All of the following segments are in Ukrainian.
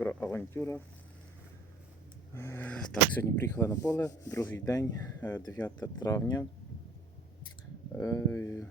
Агроавантюра. Е, Так, сьогодні приїхали на поле, другий день, е, 9 травня. Е,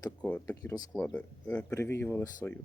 Тако, такі розклади. Е, Перевіювали сою.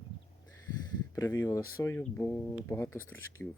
Перевіювали сою, бо багато стручків.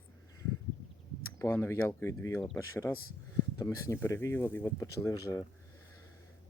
Погано віялка відвіяла перший раз. То ми сьогодні перевіювали і от почали вже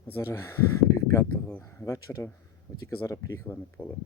зараз пів п'ятого вечора. От тільки зараз приїхали на поле.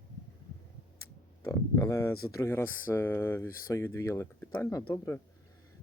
Так, але за другий раз е, сою відвіяли капітально, добре.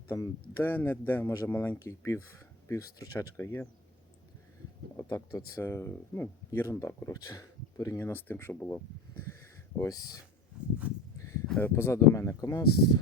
Там де-не-де, може маленький пів, пів стручечка є. Отак то це ну, єрунда, коротше, порівняно з тим, що було. Ось. Е, Позаду мене КАМАЗ,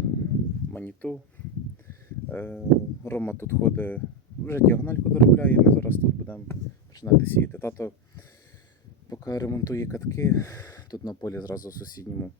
Маніту. Е, Рома тут ходить, вже діагональку доробляє, ми зараз тут будемо починати сіяти. Тато поки ремонтує катки, тут на полі зразу сусідньому,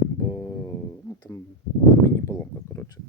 бо ну, там на міні-поломка, коротше.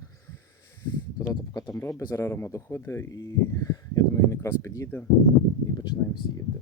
То тато поки там робить, зараз Рома доходить і я думаю, він якраз під'їде і починаємо сіяти.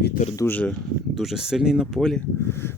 Вітер дуже, дуже сильний на полі,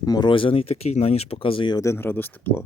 морозяний такий, на ніж показує 1 градус тепла.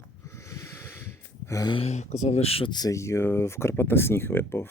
Е, Казали, що цей е, в Карпатах сніг випав.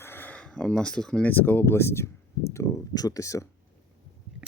А в нас тут Хмельницька область, то чутися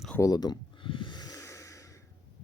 холодом.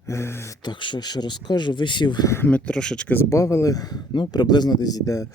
Е, Так, що ще розкажу. Висів ми трошечки збавили, ну, приблизно десь йде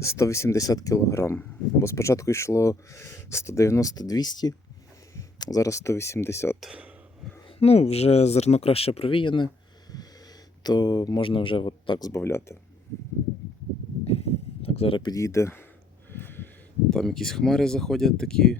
180 кг. Бо спочатку йшло 190-200, зараз 180. Ну, вже зерно краще провіяне, то можна вже от так збавляти. Так, зараз під'їде. Там якісь хмари заходять такі.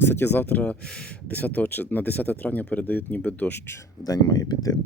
Кстати, завтра 10, на 10 травня передають ніби дощ в день має піти.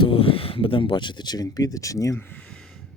То будемо бачити, чи він піде, чи ні.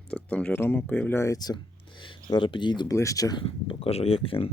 Так там вже Рома появляється. Зараз підійду ближче, покажу, як він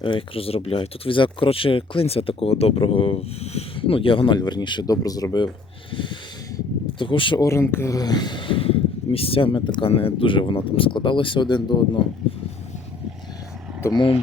як розробляє. Тут взяв, коротше, клинця такого доброго, ну, діагональ, верніше, добре зробив. Того, що оранка місцями така не дуже воно там складалося один до одного. Тому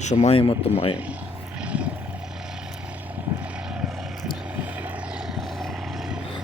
що маємо, то маємо.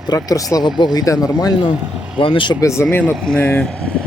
Трактор, слава Богу, йде нормально. Головне, щоб без замінок не...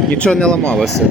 нічого не ламалося.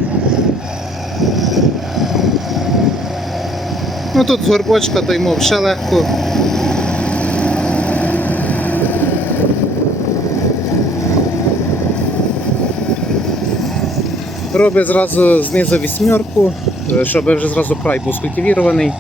Ну тут горбочка, то йому ще легко. Робить зразу знизу вісьмерку, щоб вже зразу край був скультивірований.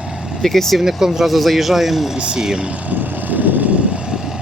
Тільки сівником зразу заїжджаємо і сіємо.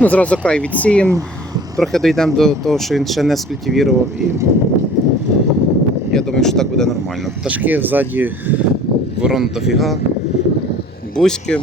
Ну, зразу край відсіємо, трохи дійдемо до того, що він ще не скультивірував. І я думаю, що так буде нормально. Пташки ззаді, ворон дофіга, бузьки.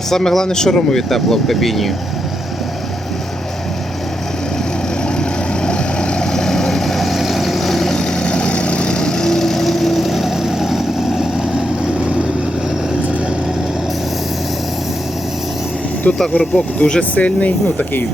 Саме головне, що Ромові тепло в кабіні. Тут горбок дуже сильний, ну такий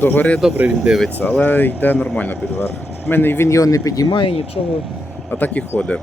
до гори добре він дивиться, але йде нормально під верх. Мене він його не підіймає нічого, а так і ходить.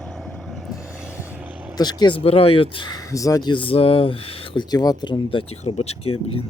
Пташки збирають ззаді за культиватором, де ті хробачки, блін.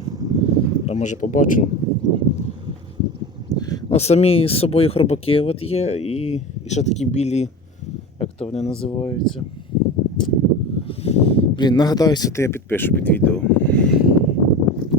А може побачу. Ну, самі з собою хробаки от є і, і ще такі білі, як то вони називаються. Блін, нагадаюся, то я підпишу під відео.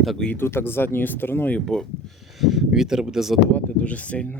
Так, йду так задньою стороною, бо вітер буде задувати дуже сильно.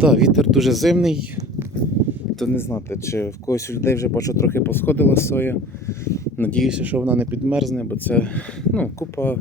Так, вітер дуже зимний. То не знати, чи в когось у людей вже бачу трохи посходила соя. Надіюся, що вона не підмерзне, бо це ну, купа,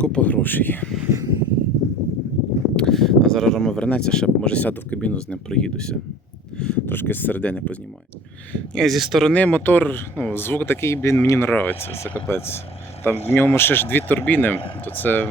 купа грошей. А зараз Рома вернеться, ще може сяду в кабіну з ним проїдуся. Трошки з середини познімаю. Ні, зі сторони мотор, ну, звук такий, блін, мені подобається, це капець. Там в ньому ще ж дві турбіни, то це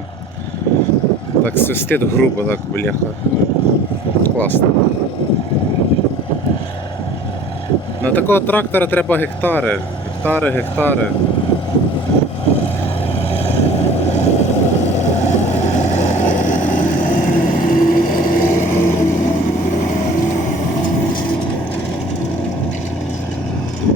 так свистить грубо, так, бляха. Ну, класно. На такого трактора треба гектари. Гектари, гектари.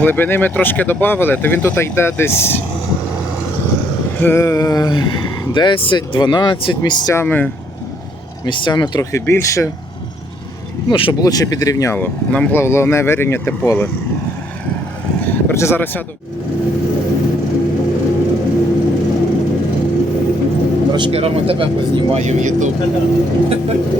Глибини ми трошки додали, то він тут йде десь е, 10-12 місцями. Місцями трохи більше. Ну, щоб лучше підрівняло. Нам головне вирівняти поле. Коротше, зараз сяду. Трошки Рома тебе познімаю в YouTube.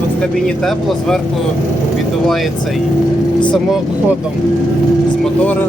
Тут в кабіні тепло, зверху віддуває цей самоходом з мотора.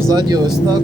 Ззаді ось так.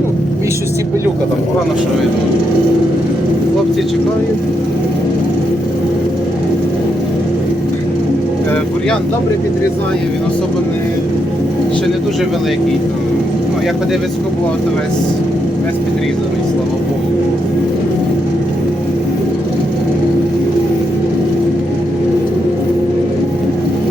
Ну, в більшості пилюка там погано що видно. Хлопці чекають. Е, Бур'ян добре підрізає, він особо не, ще не дуже великий. Ну, як подивись було, то весь, весь підрізаний,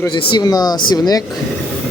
друзі, сів на сівник.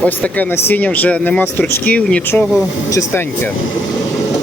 Ось таке насіння, вже нема стручків, нічого, чистеньке.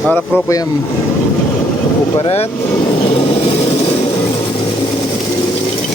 Зараз пробуємо уперед.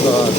Так.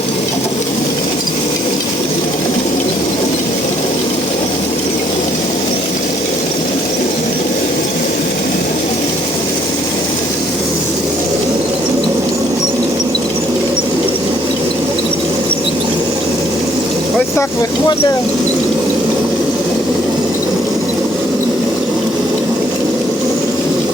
Так виходить.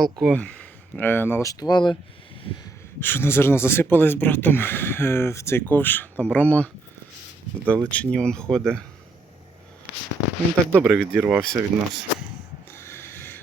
Друзі, сівалку е, налаштували. Що на зерно засипали з братом е, в цей ковш, там Рома в далечині він ходить. Він так добре відірвався від нас.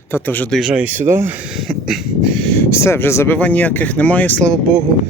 Тато вже доїжджає сюди. Все, вже забивань ніяких немає, слава Богу.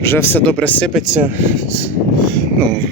Вже все добре сипеться. Ну,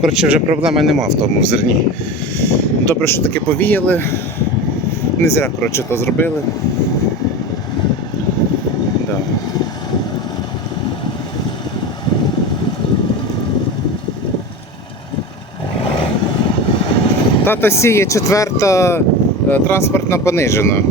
коротше, вже проблеми нема в тому в зерні. Добре, що таки повіяли. Не зря, коротше, то зробили. Да. Тата сіє четверта е, транспортна понижена.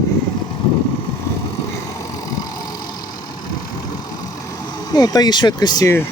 Ну, та її швидкості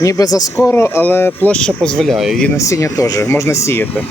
ніби заскоро, але площа дозволяє. І насіння теж можна сіяти.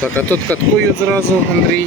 Так, а тут каткують зразу, Андрій.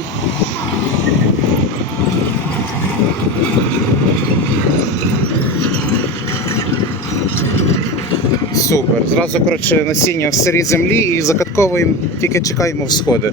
Супер. Зразу коротше, насіння в сирій землі і закатковуємо, тільки чекаємо всходи.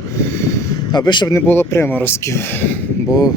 Аби щоб не було приморозків. Бо,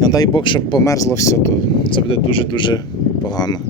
не дай Бог, щоб померзло все, то це буде дуже-дуже погано.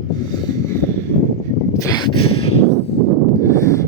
Так.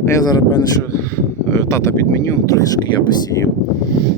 А я зараз певно, що е, тата підменю, трошки я посію.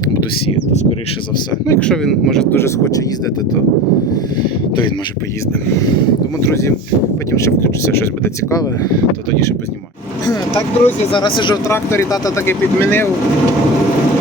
Буду сіяти, скоріше за все. Ну, якщо він може дуже схоче їздити, то, то він може поїздити. Тому, друзі, потім ще включуся, щось буде цікаве, то тоді ще познімаю. Так, друзі, зараз сижу в тракторі, тата таки підмінив.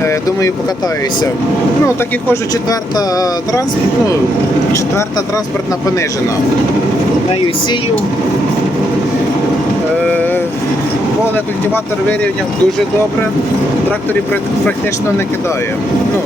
Е, Думаю, покатаюся. Ну, так і ходжу четверта транспорт, ну, четверта транспортна понижена. Нею сію. Е, Поле культиватор вирівняв дуже добре. Тракторі практично не кидає. Ну,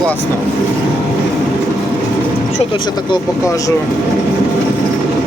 класно. Що тут ще такого покажу?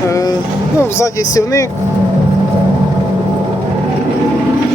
Е, ну, ззаді сівник.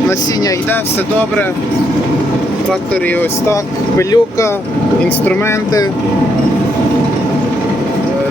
Насіння йде, все добре. Тракторі ось так, пилюка, інструменти. Е,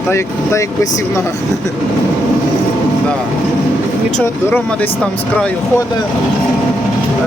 Та як, та як посівна. Да. Нічого, Рома десь там з краю ходить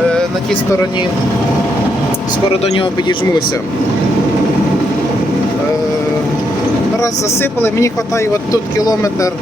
е, на тій стороні. Скоро до нього підіжмуся. Е, раз засипали, мені вистачає от тут кілометр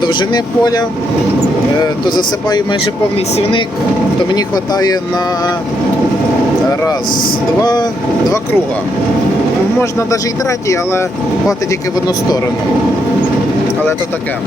довжини поля, то засипаю майже повний сівник, то мені вистачає на раз, два, два круга. Можна навіть і третій, але хватить тільки в одну сторону. Але то таке.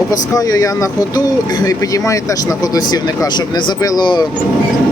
Опускаю я на ходу і підіймаю теж на ходу сівника, щоб не забило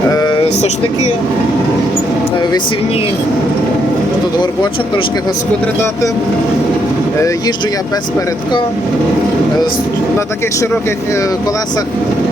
е, сошники е, висівні. Тут горбочок, трошки госкудри дати. Е, їжджу я без передка. Е, на таких широких е, колесах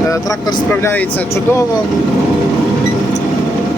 е, трактор справляється чудово.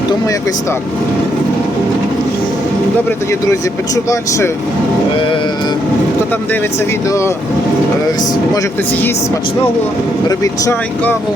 Тому якось так. Добре, тоді, друзі, печу далі. Хто там дивиться відео, може хтось їсть смачного, робіть чай, каву,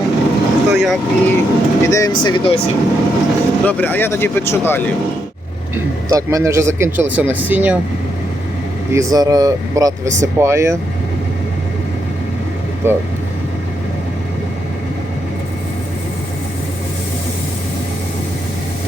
хто як, і, і дивимося відосів. Добре, а я тоді печу далі. Так, в мене вже закінчилося насіння. І зараз брат висипає. Так.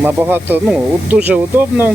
Набагато, ну, дуже удобно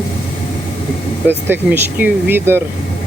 без тих мішків, відер.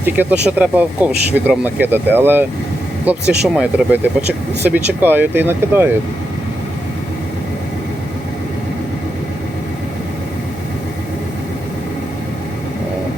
Тільки то, що треба в ковш відром накидати, але хлопці що мають робити? Собі чекають і накидають. О.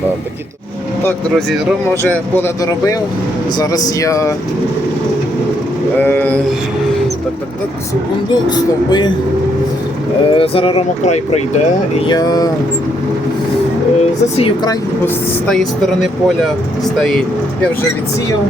Да, такі... то- Так, друзі, Рома вже поле доробив. Зараз я. Е... Так, так, так, секунду, стопи. Е, Зараз Рома край пройде, і я е, засію край бо з тієї сторони поля, з я вже відсіяв,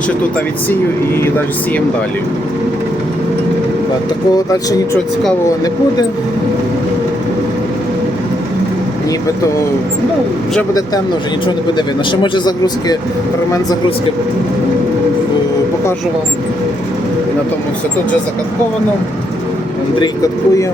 ще тут відсію і далі сіємо далі. Так, такого далі нічого цікавого не буде. Нібито ну, вже буде темно, вже нічого не буде видно. Ще може загрузки, фрагмент загрузки е, покажу вам. І на тому все тут вже закатковано. Андрій каткує.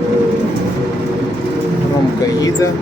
Ромка їде.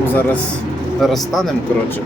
Ну, Зараз, зараз станемо, коротше.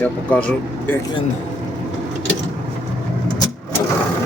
Я покажу, як він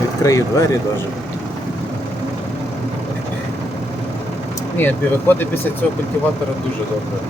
відкрию двері навіть. Ні, виходить після цього культиватора дуже добре.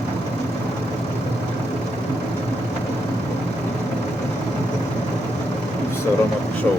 Все, Рома пішов.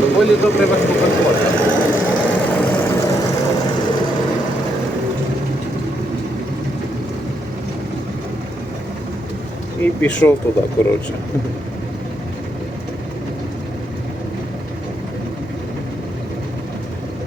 Доволі добре вас виходить. І пішов туди, коротше.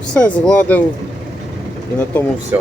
Все згладив і на тому все.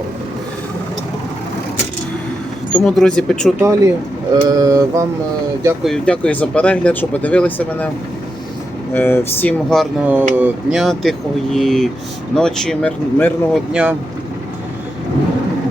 Тому, друзі, печу далі. Е, Вам е, дякую, дякую за перегляд, що подивилися мене. Е, Всім гарного дня, тихої ночі, мир, мирного дня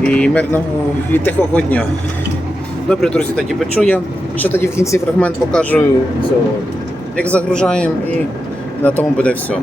і мирного і тихого дня. Добре, друзі, тоді я. Ще тоді в кінці фрагмент покажу цього, як загружаємо і на тому буде все.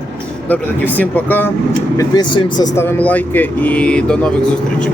Добре, тоді всім пока. Підписуємося, ставимо лайки і до нових зустрічей.